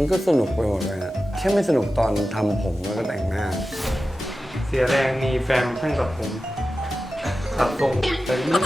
มันก็สนุกไปหมดเลยฮะแค่ไม่สนุกตอนทำผมแล้วก็แต่งหน้า เสียแรงมีแฟนช่างตัดผม ตัดทรงแต่นี่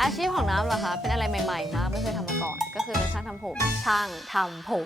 อาชีพของน้ำเหรอคะ เป็นอะไรใหม่ๆ มาก ไม่เคยทำมาก่อน ก็คือเป็นช่างทำผม ช่างทำผม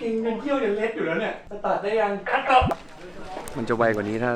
กินกันเที่ยวยันเล็ดอยู่แล้วเนี่ยจะตัดได้ยังมันจะไวกว่านี้ถ้า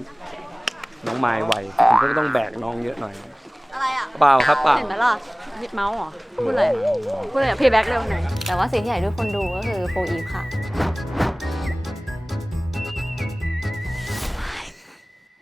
น้องไม้ไวผมก็ต้องแบกน้องเยอะหน่อย อะไรอะเปล่าครับเปล่า เห็นไหมล่ะยิดเมาส์เหรอ พูดเลยพูดเลยพีแบ็กเร็วหน่อยแต่ว่าสิ่งที่อยากให้ทุกคนดูก็คือโฟอีฟค่ะ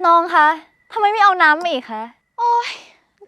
น้องคะทำไมไม่เอาน้ำมาอีกคะ โอ้ย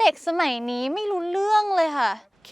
เด็กสมัยนี้ไม่รู้เรื่องเลยค่ะ เค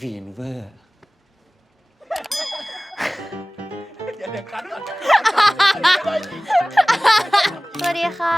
วีนเวอร์สวัสดีค่ะ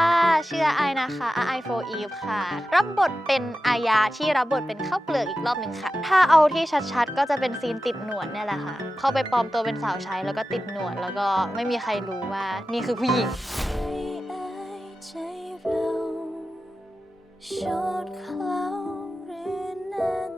ชื่อไอนะคะไอโฟอีฟค่ะ รับบทเป็นอายาที่รับบทเป็นข้าวเปลือกอีกรอบหนึ่งค่ะ ถ้าเอาที่ชัดๆ ก็จะเป็นซีนติดหนวดเนี่ยแหละค่ะ เข้าไปปลอมตัวเป็นสาวใช้แล้วก็ติดหนวด แล้วก็ไม่มีใครรู้ว่านี่คือผู้หญิงใจเราโชดเขาหรือนั้น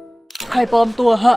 ใครปลอมตัวฮะ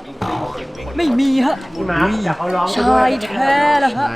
ไม่มีฮะพี่มาร์คอยากเอาร้องชายแท้นะฮะ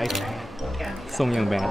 ทรงอย่างแบงค์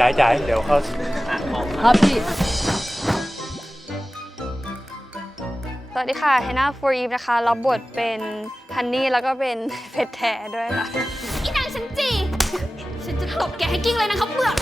จ่ายจ่ายเดี๋ยวเขาครับพี่ สวัสดีค่ะไฮน่าฟูรีฟนะคะ รับบทเป็นฮันนี่แล้วก็เป็นเพชรแท้ด้วยค่ะ อีนางฉันจี ฉันจะตบแกให้กิ้งเลยนะครับเปลือก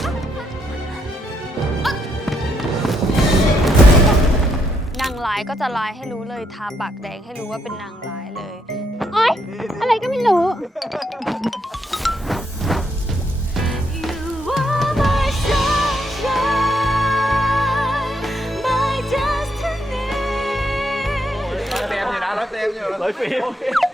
นางร้ายก็จะร้ายให้รู้เลย ทาปากแดงให้รู้ว่าเป็นนางร้ายเลยอะไรก็ไม่รู้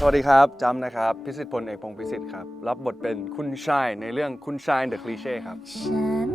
สวัสดีครับจำนะครับ พิสิทธิ์พลเอกพงศ์พิสิทธิ์ครับ รับบทเป็นคุณชายในเรื่องคุณชายเดอะคลีเช่ครับ ฉัน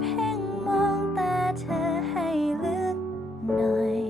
เพ่งมองตาเธอให้ลึกหน่อย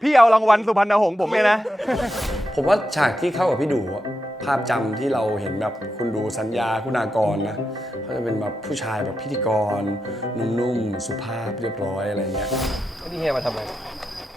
พี่เอารางวัลสุพรรณหงษ์ผมเองนะ ผมว่าฉากที่เข้ากับพี่ดูอะ ภาพจำที่เราเห็นแบบคุณดูสัญญาคุณากรนะเขาจะเป็นแบบผู้ชายแบบพิธีกร นุ่มๆ สุภาพเรียบร้อยอะไรเงี้ยนี่เฮียมาทำไม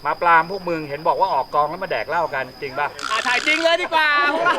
มาปรามพวกมึงเห็นบอกว่าออกกองแล้วมาแดกเหล้ากันจริงป่ะถ่ายจริงเลยดีกว่าพวกเรา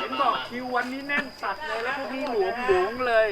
เห็นบอกคิววันนี้แน่นสัตว์เลยแล้วพวกนี้หลวมหลวงเลย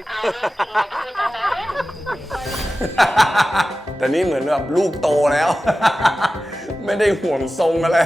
แต่นี่เหมือนแบบลูกโตแล้ว ไม่ได้ห่วงทรงอะไร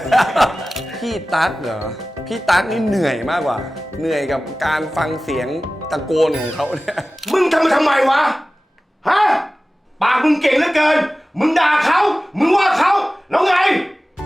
พี่ตั๊กเหรอ พี่ตั๊กนี่เหนื่อยมากกว่า เหนื่อยกับการฟังเสียงตะโกนของเขาเนี่ยมึงทำมาทำไมวะ ฮะ ปากมึงเก่งเหลือเกิน มึงด่าเขา มึงว่าเขา แล้วไง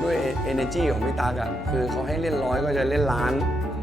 ด้วย energy ของพี่ตั๊กอะคือเขาให้เล่นร้อยก็จะเล่นล้าน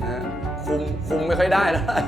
นะฮะคุมคุมไม่ค่อยได้เท่าไหร่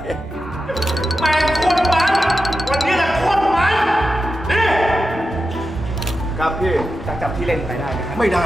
แม่งโคตรมัน วันนี้แหละโคตรมันนี่ พี่จะจับที่เล่นใครได้ไหมครับไม่ได้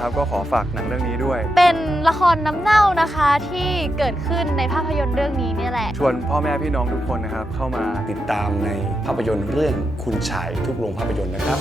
ครับก็ขอฝากหนังเรื่องนี้ด้วย เป็นละครน้ำเน่านะคะที่เกิดขึ้นในภาพยนตร์เรื่องนี้เนี่ยแหละ ชวนพ่อแม่พี่น้องทุกคนนะครับ เข้ามาติดตามในภาพยนตร์เรื่องคุณชายทุกโรงภาพยนตร์นะครับ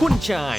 คุณชาย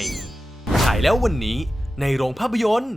ฉายแล้ววันนี้ในโรงภาพยนตร์